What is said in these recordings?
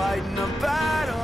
fighting a battle.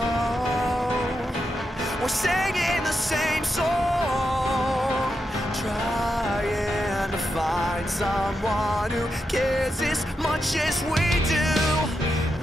We're singing the same song, trying to find someone who cares as much as we do.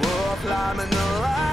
We're climbing the ladder.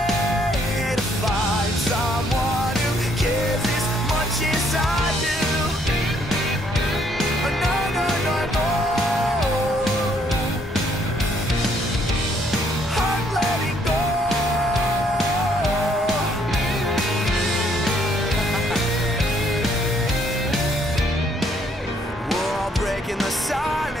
In the silence.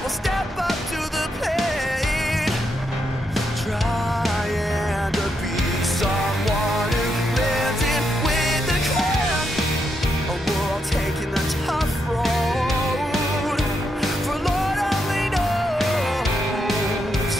We'll step up to the plate, trying to be someone who lives it with the clan. A world taking the tough road, for Lord only knows.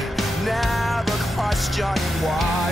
Never question why.